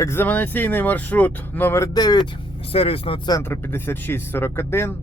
Екзаменаційний маршрут номер 9 сервісного центру 5641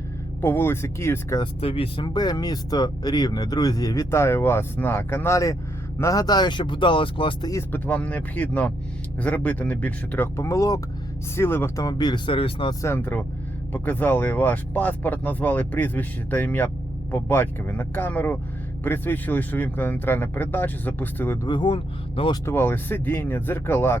по вулиці Київська, 108Б, місто Рівне. Друзі, вітаю вас на каналі. Нагадаю, щоб вдало скласти іспит, вам необхідно зробити не більше трьох помилок. Сіли в автомобіль сервісного центру, показали ваш паспорт, назвали прізвище та ім'я по батькові на камеру. Присвідчили, що вімкнена нейтральна передача, запустили двигун, налаштували сидіння, дзеркала,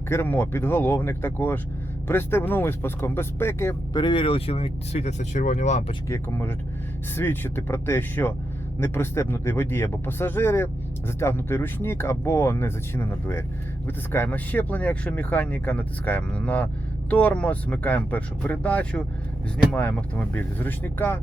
кермо, підголовник також. Пристебнули з паском безпеки, перевірили, чи не світяться червоні лампочки, які можуть свідчити про те, що не пристебнутий водій або пасажири, затягнутий ручник або не зачинена двері. Витискаємо щеплення, якщо механіка, натискаємо на тормоз, вмикаємо першу передачу, знімаємо автомобіль з ручника.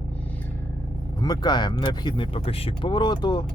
Вмикаємо необхідний показчик повороту,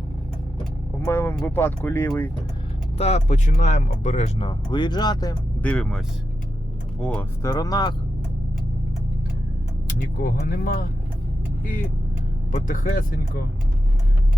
в моєму випадку лівий, та починаємо обережно виїжджати. Дивимось по сторонах, нікого нема. І потихесенько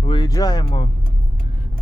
виїжджаємо,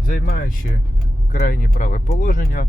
займаючи крайнє праве положення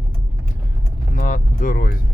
на дорозі.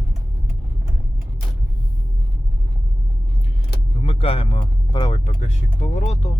Вмикаємо правий показчик повороту.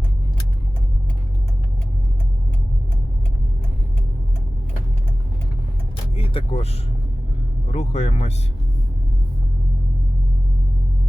І також рухаємось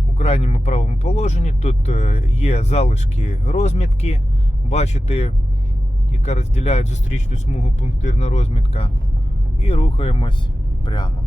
у крайньому правому положенні. Тут е, є залишки розмітки, бачите, яка розділяє зустрічну смугу пунктирна розмітка. І рухаємось прямо.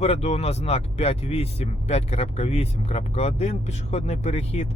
Попереду у нас знак 5.8, 5.8.1 пішохідний перехід.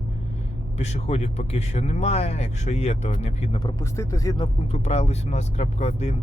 Пішоходів поки що немає. Якщо є, то необхідно пропустити згідно пункту правил 18.1.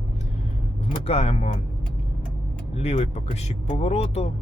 Вмикаємо лівий показчик повороту.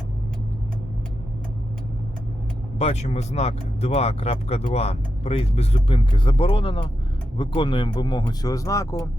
Бачимо знак 2.2. Проїзд без зупинки заборонено. Виконуємо вимогу цього знаку.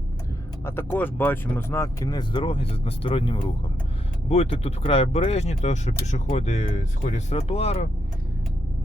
А також бачимо знак кінець дороги з одностороннім рухом. Будете тут вкрай обережні, тому що пішоходи сходять з тротуару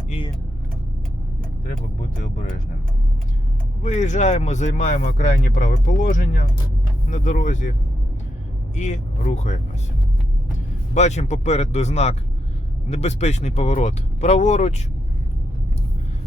і треба бути обережним. Виїжджаємо, займаємо крайнє праве положення на дорозі і рухаємося. Бачимо попереду знак небезпечний поворот праворуч.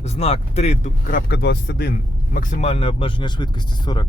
Знак 3.21 максимальне обмеження швидкості 40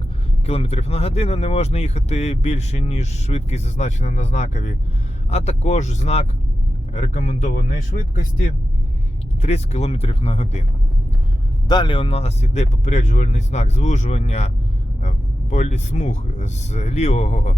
км на годину. Не можна їхати більше, ніж швидкість зазначена на знакові. А також знак рекомендованої швидкості 30 км на годину. Далі у нас йде попереджувальний знак звужування е, полі- смуг з лівого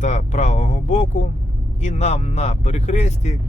та правого боку. І нам на перехресті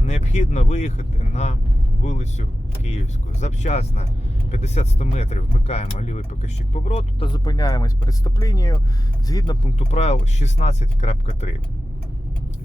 необхідно виїхати на вулицю Київську. Завчасно 50-100 метрів вмикаємо лівий показчик повороту та зупиняємось перед стоп-лінією згідно пункту правил 16.3.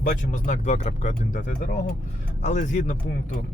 Бачимо знак 2.1 дати дорогу, але згідно пункту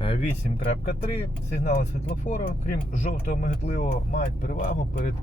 е, 8.3 сигнали світлофору, крім жовтого миготливого, мають перевагу перед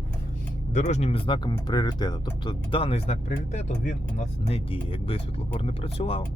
дорожніми знаками пріоритету. Тобто даний знак пріоритету він у нас не діє. Якби світлофор не працював,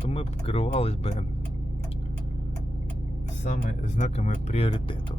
то ми б керувались би саме знаками пріоритету.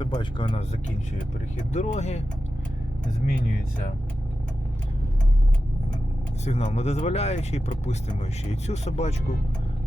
Собачка у нас закінчує перехід дороги, змінюється сигнал недозволяючий, пропустимо ще і цю собачку.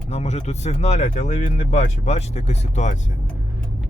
Нам уже тут сигналять, але він не бачить. Бачите, яка ситуація?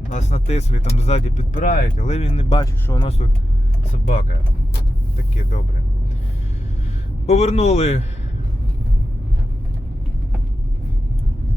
Нас на Теслі там ззаді підпирають, але він не бачить, що у нас тут собака. Таке добре. Повернули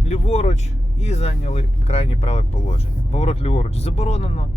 ліворуч і зайняли крайнє праве положення. Поворот ліворуч заборонено.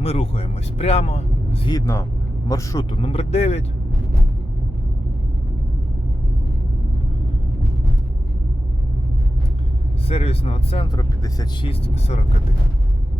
Ми рухаємось прямо згідно маршруту номер 9 сервісного центру 5641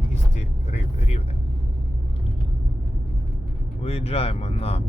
в місті Рівне. Виїжджаємо на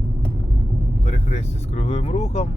перехресті з круговим рухом,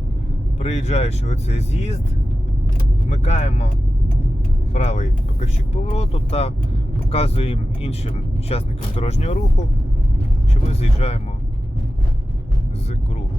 приїжджаючи оцей з'їзд, вмикаємо правий показчик повороту та показуємо іншим учасникам дорожнього руху, що ми з'їжджаємо з кругу.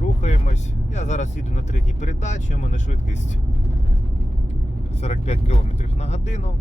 Рухаємось. Я зараз їду на третій передачі, у мене швидкість 45 км на годину.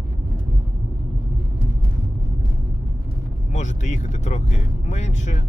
Можете їхати трохи менше,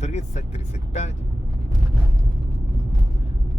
30-35.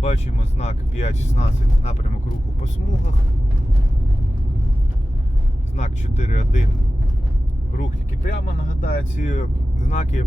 Бачимо знак 5.16 напрямок руху по смугах. Знак 4.1 рух тільки прямо. Нагадаю, ці знаки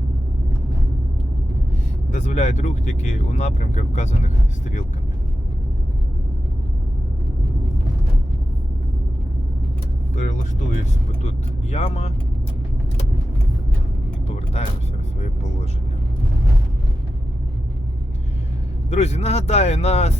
дозволяють рух тільки у напрямках, вказаних стрілками. Перелаштуюсь, бо тут яма і повертаємося в своє положення. Друзі, нагадаю, на,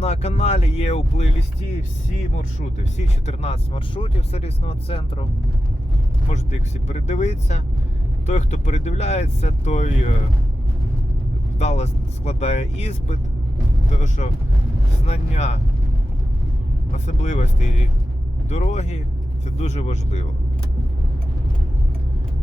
на каналі є у плейлісті всі маршрути, всі 14 маршрутів сервісного центру. Можете їх всі передивитися. Той, хто передивляється, той е, вдало складає іспит, тому що знання особливостей дороги це дуже важливо.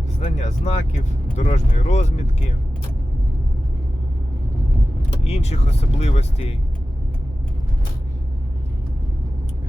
Знання знаків, дорожньої розмітки, інших особливостей.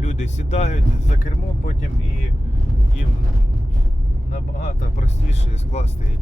Люди сідають за кермо потім і їм набагато простіше скласти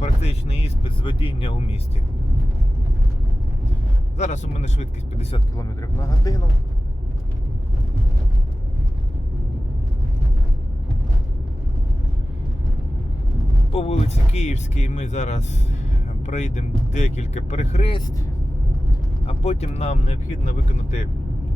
практичний іспит з водіння у місті. Зараз у мене швидкість 50 км на годину. По вулиці Київській ми зараз пройдемо декілька перехресть, а потім нам необхідно виконати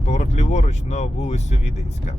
поворот ліворуч на вулицю Віденська.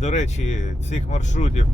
До речі, цих маршрутів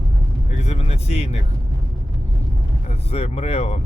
екзаменаційних з МРЕО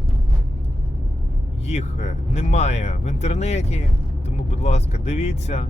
їх немає в інтернеті, тому, будь ласка, дивіться.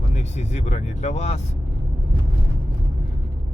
Вони всі зібрані для вас.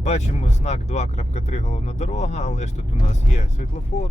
Бачимо знак 2.3 головна дорога, але ж тут у нас є світлофор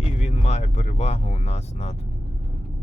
і він має перевагу у нас над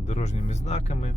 дорожніми знаками.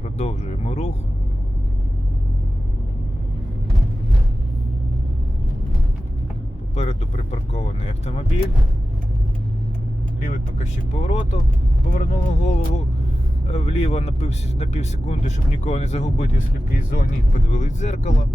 Продовжуємо рух. Попереду припаркований автомобіль. Лівий показчик повороту. Повернули голову вліво на пів, на пів секунди, щоб нікого не загубити в сліпій зоні. Подивились дзеркало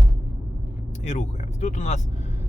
і рухаємось. Тут у нас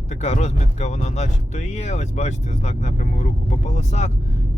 така розмітка, вона начебто є. Ось бачите, знак напряму руху по полосах.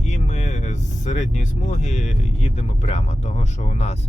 І ми з середньої смуги їдемо прямо, того що у нас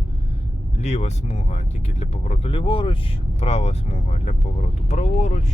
ліва смуга тільки для повороту ліворуч, права смуга для повороту праворуч.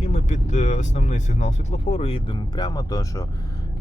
І ми під е, основний сигнал світлофору їдемо прямо, тому що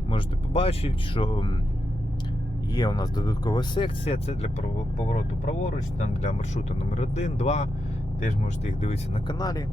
можете побачити, що є у нас додаткова секція, це для повороту праворуч, там для маршруту номер 1, 2. Теж можете їх дивитися на каналі.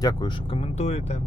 Дякую, що коментуєте.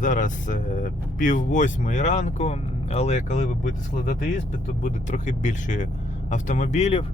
Зараз е, пів восьмої ранку, але коли ви будете складати іспит, тут буде трохи більше автомобілів.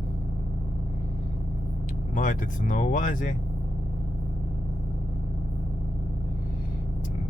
Майте це на увазі.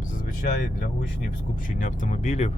Зазвичай для учнів скупчення автомобілів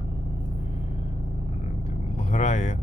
грає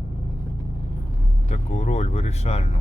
таку роль вирішальну.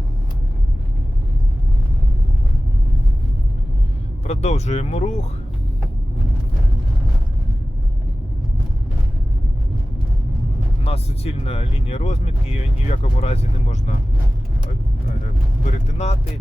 Продовжуємо рух. У нас суцільна лінія розмітки, її ні в якому разі не можна е, перетинати.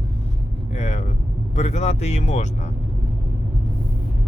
Е, Перетинати її можна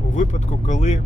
у випадку, коли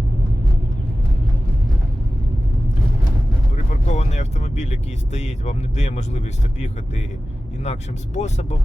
припаркований автомобіль, який стоїть, вам не дає можливість об'їхати інакшим способом.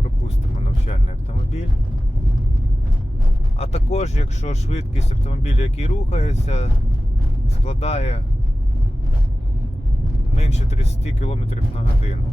Пропустимо навчальний автомобіль. А також, якщо швидкість автомобіля, який рухається, складає менше 30 км на годину.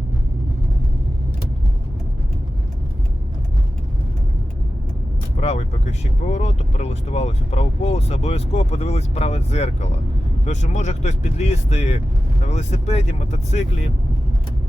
Правий показчик повороту, перелаштувалися в праву полосу, обов'язково подивились праве дзеркало. Тому що може хтось підлізти на велосипеді, мотоциклі.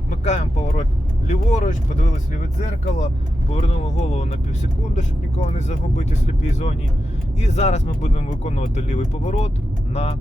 Вмикаємо поворот ліворуч, подивились ліве дзеркало, повернули голову на пів секунди, щоб нікого не загубити в сліпій зоні. І зараз ми будемо виконувати лівий поворот на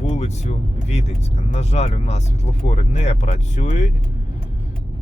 вулицю Віденська. На жаль, у нас світлофори не працюють.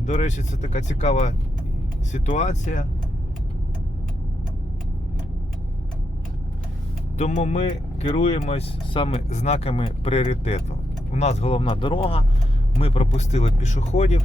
До речі, це така цікава ситуація. Тому ми керуємось саме знаками пріоритету. У нас головна дорога. Ми пропустили пішоходів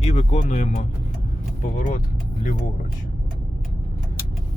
і виконуємо поворот ліворуч.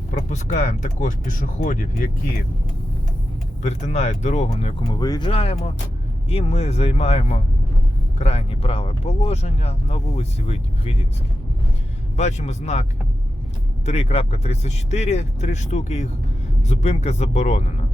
Пропускаємо також пішоходів, які перетинають дорогу, на яку ми виїжджаємо, і ми займаємо крайнє праве положення на вулиці Відінській. Бачимо знак 3.34, три штуки їх. Зупинка заборонена.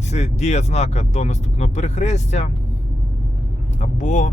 Це дія знака до наступного перехрестя, або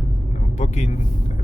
поки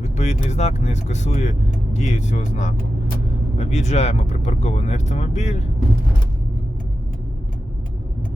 відповідний знак не скасує дію цього знаку. Об'їжджаємо припаркований автомобіль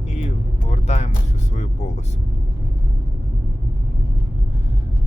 і повертаємось у свою полосу.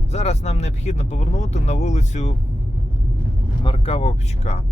Зараз нам необхідно повернути на вулицю Марка Вовчка.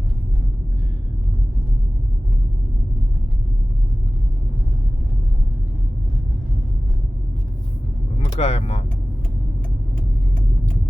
Вмикаємо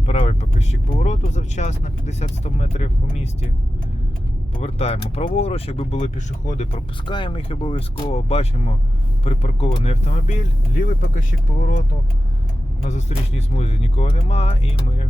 правий показчик повороту завчасно 50-100 метрів у місті. Повертаємо праворуч, якби були пішоходи, пропускаємо їх обов'язково. Бачимо припаркований автомобіль, лівий показчик повороту. На зустрічній смузі нікого нема і ми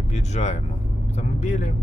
об'їжджаємо автомобілі.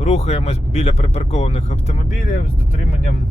Рухаємось біля припаркованих автомобілів з дотриманням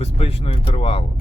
безпечного інтервалу.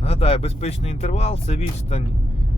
Нагадаю, безпечний інтервал це відстань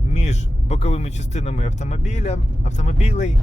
між боковими частинами автомобіля, автомобілей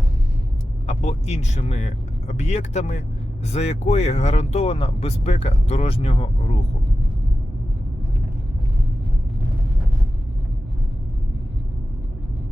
або іншими об'єктами, за якої гарантована безпека дорожнього руху.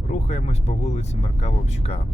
Рухаємось по вулиці Марка Вовчка.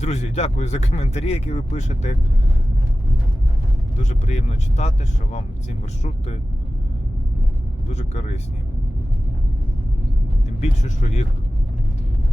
Друзі, дякую за коментарі, які ви пишете. Дуже приємно читати, що вам ці маршрути дуже корисні. Тим більше, що їх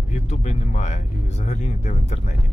в Ютубі немає і взагалі ніде в інтернеті.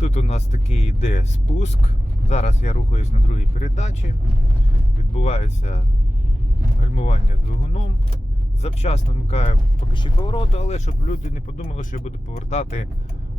Тут у нас такий йде спуск. Зараз я рухаюсь на другій передачі. Відбувається гальмування двигуном. Завчасно вмикаю поки що повороту, але щоб люди не подумали, що я буду повертати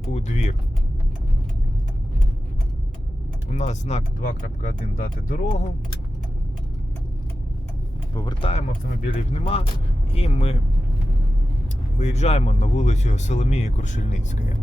у двір. У нас знак 2.1 дати дорогу. Повертаємо, автомобілів нема і ми виїжджаємо на вулицю Соломії Крушельницької.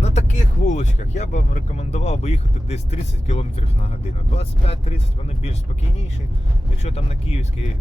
На таких вуличках я б вам рекомендував би їхати десь 30 км на годину. 25-30 вони більш спокійніші. Якщо там на Київській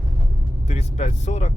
35-40,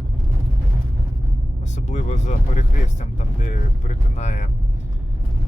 особливо за перехрестям, там де перетинає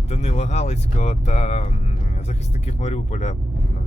Данила Галицького та захисників Маріуполя,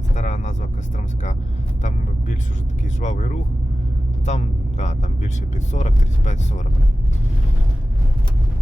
стара назва Костромська, там більш уже такий жвавий рух. Там, да, там більше під 40, 35-40.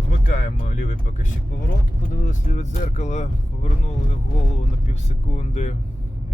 Вмикаємо лівий показчик повороту, подивилися ліве дзеркало, повернули голову на пів секунди,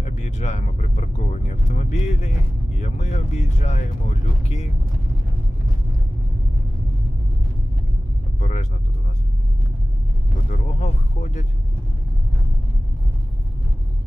об'їжджаємо припарковані автомобілі, ями об'їжджаємо, люки. Обережно тут у нас по дорогах ходять.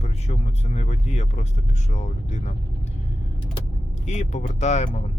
Причому це не водій, а просто пішла людина. І повертаємо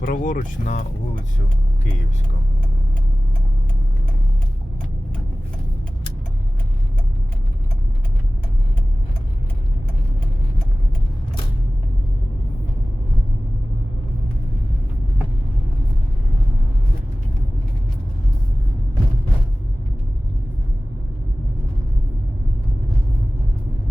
праворуч на вулицю Київську.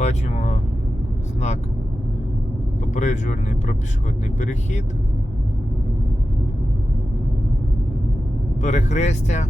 Бачимо знак попереджувальний про пішохідний перехід. Перехрестя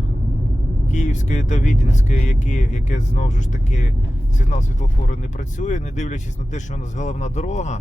Київської та Відінської, які, яке знову ж таки сигнал світлофору не працює, не дивлячись на те, що у нас головна дорога,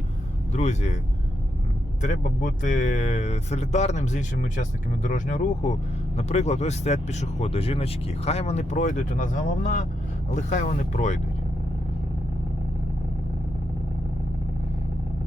друзі, треба бути солідарним з іншими учасниками дорожнього руху. Наприклад, ось стоять пішоходи, жіночки. Хай вони пройдуть, у нас головна, але хай вони пройдуть.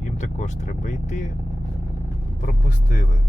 Їм також треба йти. Пропустили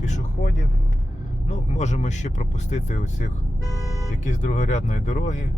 пішоходів. Ну, можемо ще пропустити оцих якісь другорядної дороги.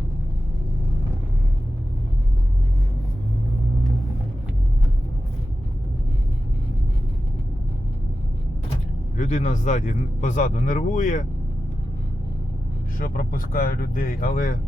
Людина ззаді, позаду нервує, що пропускає людей, але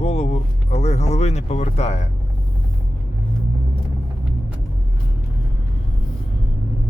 голову, але голови не повертає.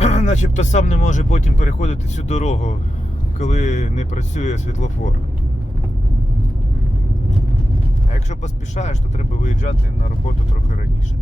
Начебто сам не може потім переходити цю дорогу, коли не працює світлофор. А якщо поспішаєш, то треба виїжджати на роботу трохи раніше.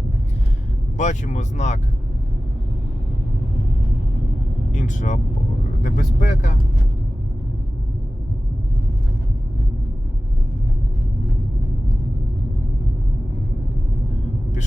Бачимо знак інша небезпека.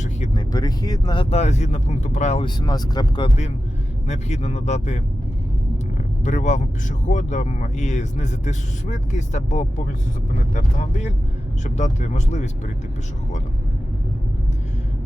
Пішохідний перехід, нагадаю, згідно пункту правил 18.1 необхідно надати перевагу пішоходам і знизити швидкість або повністю зупинити автомобіль, щоб дати можливість перейти пішоходом.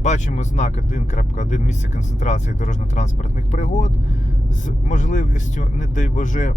Бачимо знак 1.1 місце концентрації дорожньо-транспортних пригод з можливістю, не дай Боже,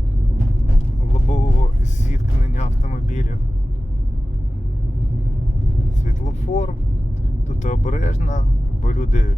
лобового зіткнення автомобілів. Світлофор. Тут обережно, бо люди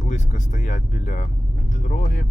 близько стоять біля дороги.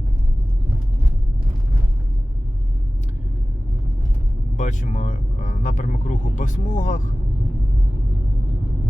Бачимо е, напрямок руху по смугах.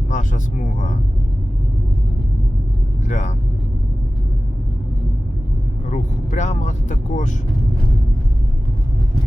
Наша смуга для руху прямо також.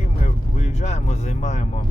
І ми виїжджаємо, займаємо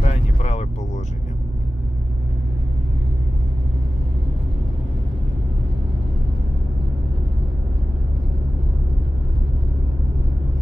крайнє праве положення.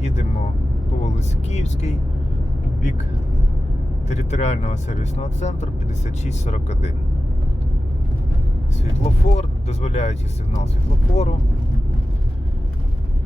Їдемо вулиці бік територіального сервісного центру 5641. Світлофор, дозволяючи сигнал світлофору.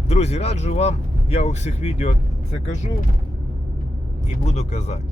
Друзі, раджу вам, я у всіх відео це кажу і буду казати.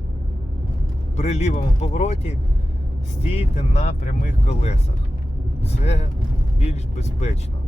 При лівому повороті стійте на прямих колесах. Це більш безпечно.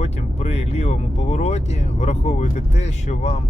Потім при лівому повороті враховуйте те, що вам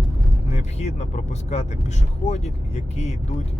необхідно пропускати пішоходів, які йдуть,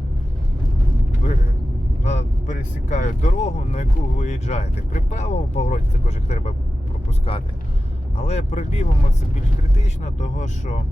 пересікають дорогу, на яку ви виїжджаєте. При правому повороті також їх треба пропускати. Але при лівому це більш критично, того що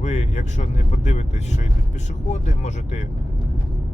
ви, якщо не подивитесь, що йдуть пішоходи, можете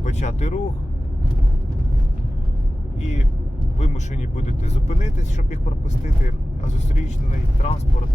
почати рух і вимушені будете зупинитись, щоб їх пропустити, а зустрічний транспорт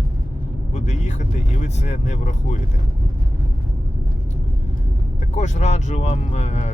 буде їхати і ви це не врахуєте. Також раджу вам, е,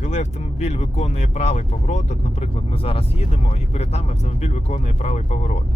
коли автомобіль виконує правий поворот, от, наприклад, ми зараз їдемо і перед нами автомобіль виконує правий поворот.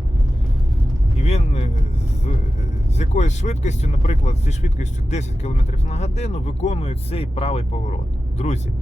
І він е, з, з якоюсь швидкістю, наприклад, зі швидкістю 10 км на годину виконує цей правий поворот. Друзі,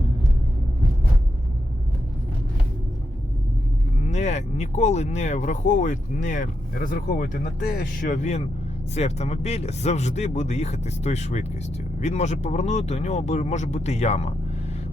не, ніколи не враховуйте, не розраховуйте на те, що він, цей автомобіль, завжди буде їхати з тою швидкістю. Він може повернути, у нього може бути яма.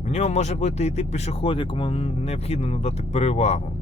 У нього може бути йти пішоход, якому необхідно надати перевагу.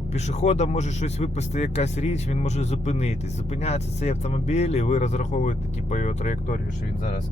У пішохода може щось випасти якась річ, він може зупинитись. Зупиняється цей автомобіль, і ви розраховуєте типу, його траєкторію, що він зараз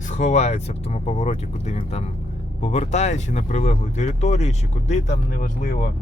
сховається в тому повороті, куди він там повертає, чи на прилеглу територію, чи куди там неважливо.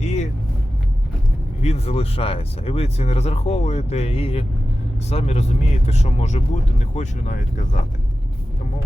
І він залишається. І ви це не розраховуєте і самі розумієте, що може бути, не хочу навіть казати. Тому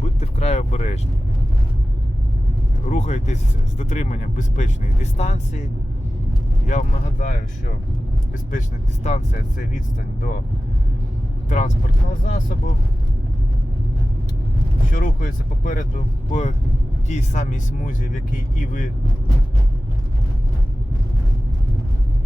будьте вкрай обережні. Рухайтесь з дотриманням безпечної дистанції. Я вам нагадаю, що безпечна дистанція це відстань до транспортного засобу що рухається попереду по тій самій смузі, в якій і ви,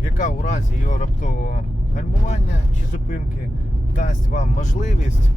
яка у разі його раптового гальмування чи зупинки дасть вам можливість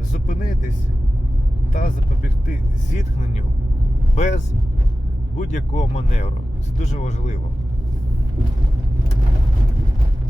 зупинитись та запобігти зіткненню без будь-якого маневру. Це дуже важливо.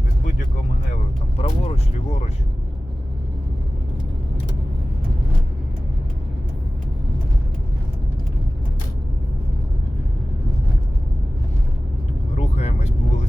Без будь-якого маневру, там праворуч, ліворуч.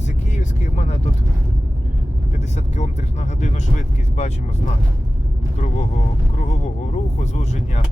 Вулиці Київській. У мене тут 50 км на годину швидкість, бачимо знак кругового, кругового руху, звуження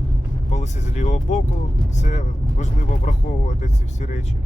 полоси з лівого боку. Це важливо враховувати ці всі речі.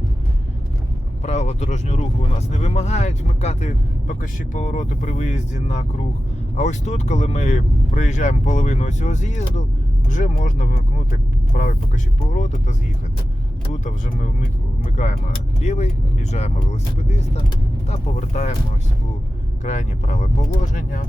Правила дорожнього руху у нас не вимагають вмикати показчик повороту при виїзді на круг. А ось тут, коли ми проїжджаємо половину цього з'їзду, вже можна вимкнути правий показчик повороту та з'їхати. Тут вже ми вмикаємо лівий, об'їжджаємо велосипедиста та повертаємось у крайнє праве положення.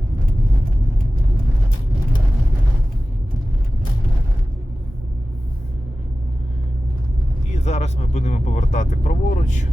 І зараз ми будемо повертати праворуч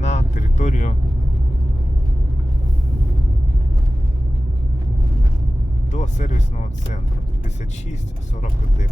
на територію до сервісного центру 5641.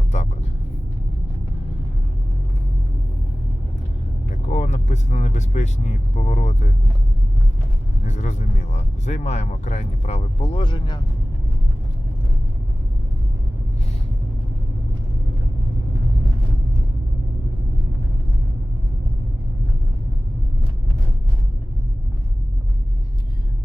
Отак от. Якого написано небезпечні повороти? Незрозуміло. Займаємо крайнє праве положення.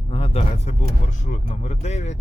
Нагадаю, це був маршрут номер 9.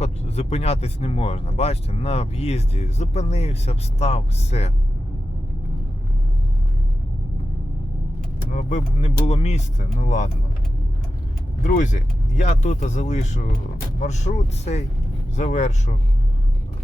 Отак от зупинятись не можна. Бачите, на в'їзді зупинився, встав, все. Ну, аби не було місця, ну ладно. Друзі, я тут залишу маршрут цей, завершу.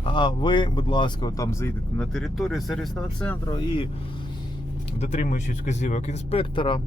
А ви, будь ласка, там зайдете на територію сервісного центру і, дотримуючись вказівок інспектора,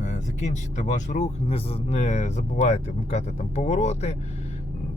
е, закінчите ваш рух, не, не забувайте вмикати там повороти.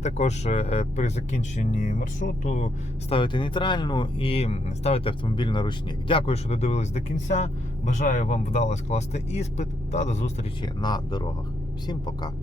Також е, при закінченні маршруту ставити нейтральну і ставити автомобіль на ручник. Дякую, що додивились до кінця. Бажаю вам вдало скласти іспит та до зустрічі на дорогах. Всім пока!